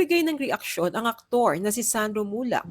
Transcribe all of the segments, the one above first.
Nagbigay ng reaksyon ang aktor na si Sandro Mulak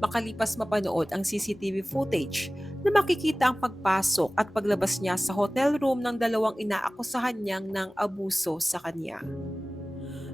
makalipas mapanood ang CCTV footage na makikita ang pagpasok at paglabas niya sa hotel room ng dalawang inaakusahan niyang ng abuso sa kanya.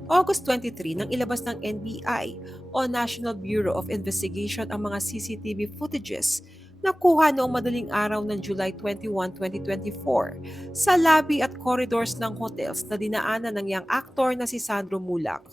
August 23 nang ilabas ng NBI o National Bureau of Investigation ang mga CCTV footages na kuha noong madaling araw ng July 21, 2024 sa lobby at corridors ng hotels na dinaanan ng young actor na si Sandro Mulak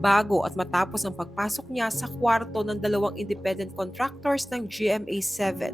bago at matapos ang pagpasok niya sa kwarto ng dalawang independent contractors ng GMA7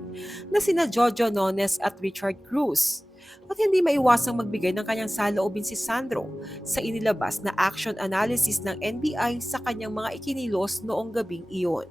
na sina Jojo Nones at Richard Cruz at hindi maiwasang magbigay ng kanyang saloobin si Sandro sa inilabas na action analysis ng NBI sa kanyang mga ikinilos noong gabing iyon.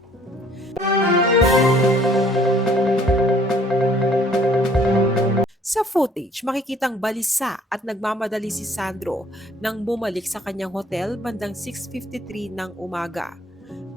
Sa footage, makikitang balisa at nagmamadali si Sandro nang bumalik sa kanyang hotel bandang 6.53 ng umaga.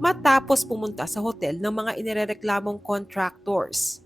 Matapos pumunta sa hotel ng mga inirereklamong contractors.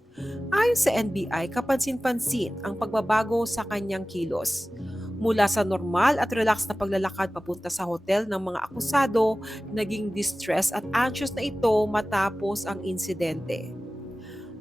Ayon sa NBI, kapansin-pansin ang pagbabago sa kanyang kilos. Mula sa normal at relax na paglalakad papunta sa hotel ng mga akusado, naging distress at anxious na ito matapos ang insidente.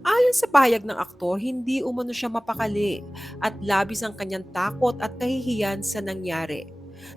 Ayon sa pahayag ng aktor, hindi umano siya mapakali at labis ang kanyang takot at kahihiyan sa nangyari.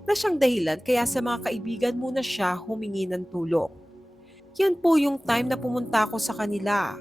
Na siyang dahilan kaya sa mga kaibigan muna siya humingi ng tulong. Yan po yung time na pumunta ako sa kanila.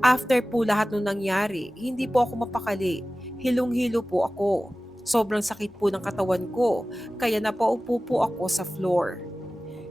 After po lahat ng nangyari, hindi po ako mapakali. Hilong-hilo po ako. Sobrang sakit po ng katawan ko, kaya napaupo po ako sa floor.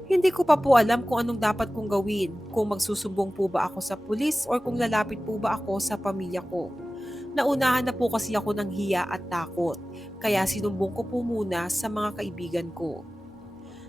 Hindi ko pa po alam kung anong dapat kong gawin, kung magsusumbong po ba ako sa pulis or kung lalapit po ba ako sa pamilya ko. Naunahan na po kasi ako ng hiya at takot, kaya sinumbong ko po muna sa mga kaibigan ko.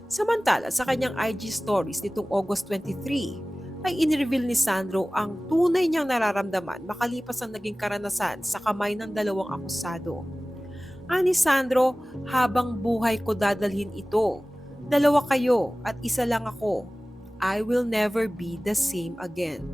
Samantala, sa kanyang IG stories nitong August 23, ay inreveal ni Sandro ang tunay niyang nararamdaman makalipas ang naging karanasan sa kamay ng dalawang akusado. Ani Sandro, habang buhay ko dadalhin ito Dalawa kayo at isa lang ako. I will never be the same again.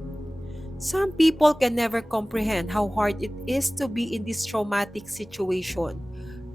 Some people can never comprehend how hard it is to be in this traumatic situation.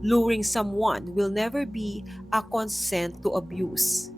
Luring someone will never be a consent to abuse.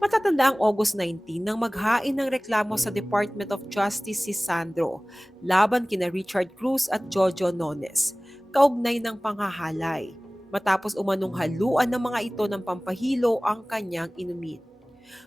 Matatanda ang August 19 nang maghain ng reklamo sa Department of Justice si Sandro laban kina Richard Cruz at Jojo Nones, kaugnay ng panghahalay matapos umanong haluan ng mga ito ng pampahilo ang kanyang inumin.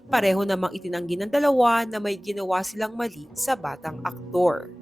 Pareho namang itinanggi ng dalawa na may ginawa silang mali sa batang aktor.